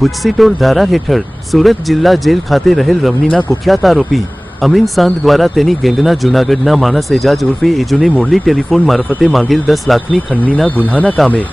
ગુજસીટોર ધારા હેઠળ સુરત જિલ્લા જેલ ખાતે રહેલ રમણીના કુખ્યાત આરોપી અમીન સાંદ દ્વારા તેની ગેંગના જૂનાગઢના માણસ એજાજ ઉર્ફે એજુને મોરલી ટેલિફોન મારફતે માંગેલ દસ લાખની ખંડણીના ગુન્હાના કામે.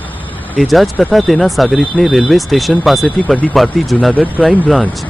એજાજ તથા તેના સાગરિતને રેલવે સ્ટેશન પાસેથી પડી પાડતી જૂનાગઢ ક્રાઇમ બ્રાન્ચ.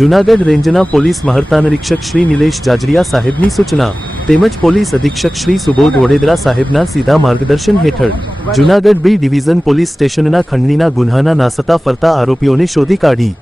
જૂનાગઢ રેન્જના પોલીસ મહર્તાનિરીક્ષક શ્રી નિલેશ જાજરિયા સાહેબની સૂચના. તેમજ પોલીસ અધિક્ષક શ્રી સુબોધ વડેદરા સાહેબના સીધા માર્ગદર્શન હેઠળ જૂનાગઢ બી ડિવિઝન પોલીસ સ્ટેશનના ખંડણીના ગુન્હાના નાસતા ફરતા આરોપીઓને શોધી કાઢી.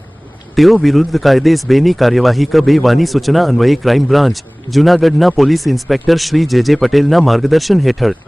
તેઓ વિરુદ્ધ કાયદેસ બેની કાર્યવાહી ક બે વાની સૂચના અન્વયે ક્રાઇમ બ્રાન્ચ, જૂનાગઢના police inspector Shri J J પટેલના માર્ગદર્શન હેઠળ.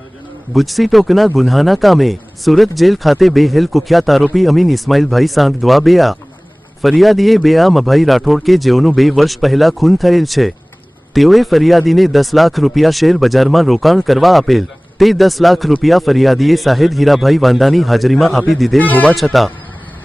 ગુજસી ટોકના ગુન્હાના કામે, સુરત જેલ ખાતે બે હેલ કુખ્યાત આરોપી અમીન ઇસ્માઇલભાઈ સાંગ દ્વા બે આ ફરિયાદીએ બે આ મભાઈ રાઠોડ કે જેઓનું બે વર્ષ પહેલા ખૂન થયેલ છે. તેઓએ ફરિયાદીને દસ લાખ રૂપિયા શેર બજારમાં રોકાણ કરવા આપેલ. તે દસ લાખ રૂપિયા ફરિયાદીએ સાહેદ હીરાભાઈ વાંદાની હાજરીમાં આપી દીધેલ હોવા છતાં,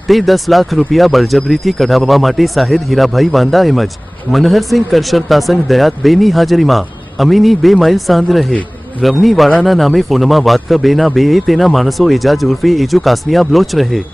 તે દસ લાખ રૂપિયા બળજબરીથી કઢાવવા માટે સાહેદ હીરાભાઈ વાંદા એમજ મનહરસિંહ, કરશર, તાસંગ, દયાત બેની હાજરીમાં અમીની બે માઇલ સાંધ રહે. રવનીવાળાના નામે ફોનમાં વાત બેના બે એ તેના માણસો એજાજ ઉર્ફે એજુ કાસમિયા બ્લોચ રહે.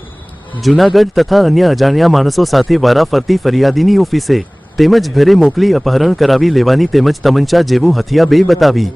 જૂનાગઢ તથા અન્ય અજાણ્યા માણસો સાથે વારા ફરતી ફરિયાદીની ઓફિસે તેમજ ઘરે મોકલી અપહરણ કરાવી લેવાની તેમજ તમંચા જેવું હથિયા બે બતાવી.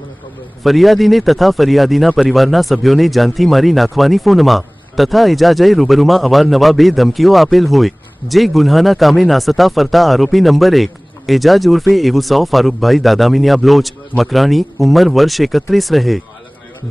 ફરિયાદીને તથા ફરિયાદીના પરિવારના સભ્યોને જાનથી મારી નાખવાની ફોનમાં તથા એજાજય રૂબરૂમાં અવારનવા બે ધમકીઓ આપેલ હોય, જે ગુન્હાના કામે નાસતા ફરતા આરોપી નંબર એક, એજાજ ઉર્ફે એવું સૌ ફારૂકભાઈ દાદામિનિયા બ્લોચ, મકરાણી, ઉંમર વર્ષ એકત્રીસ રહે.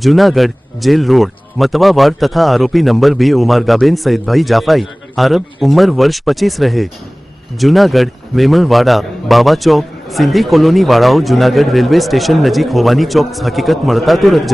જુનાગઢ, જેલ રોડ, મતવાવાડ તથા આરોપી નંબર બે ઉમારગાબેન સૈદભાઈ જાફાઈ, આરબ, ઉંમર વર્ષ પચીસ રહે. જૂનાગઢ, મેમણવાડા, બાવા ચોક, સિંધી કોલોની વાળાઓ જુનાગઢ રેલવે સ્ટેશન નજીક હોવાની ચોક્કસ હકીકત મળતા તો રજ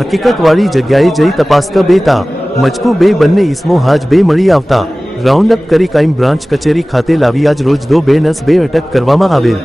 હકીકતવાળી જગ્યાએ જઈ તપાસ ક બેતા મજકુ બે બંને ઈસમો હાજ બે મળી આવતા. રાઉન્ડ અપ કરી ક્રાઇમ બ્રાન્ચ કચેરી ખાતે લાવી આજ રોજ દો બે નસ બે અટક કરવામાં આવેલ.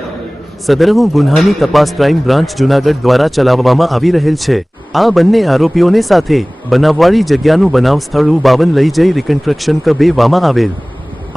સદરહુ ગુન્હાની તપાસ ક્રાઇમ બ્રાન્ચ જુનાગઢ દ્વારા ચલાવવામાં આવી રહેલ છે. આ બંને આરોપીઓને સાથે બનાવવાળી જગ્યાનું બનાવ સ્થળ બાવન લઈ જઈ રિકન્સ્ટ્રક્શન ક બેવામાં આવેલ.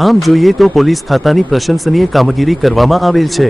આમ જોઈએ તો પોલીસ ખાતાની પ્રશંસનીય કામગીરી કરવામાં આવેલ છે.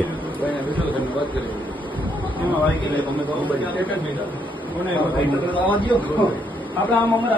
આપણે આમ અમારે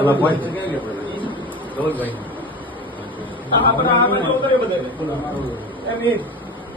આપણે આપણે જો ઉતરે બધે એમ એ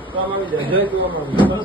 તો આમ આવી જાય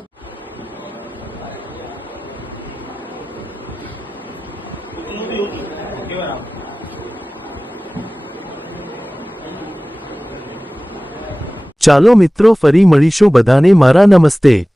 ચાલો મિત્રો ફરી મળીશું બધાને મારા નમસ્તે.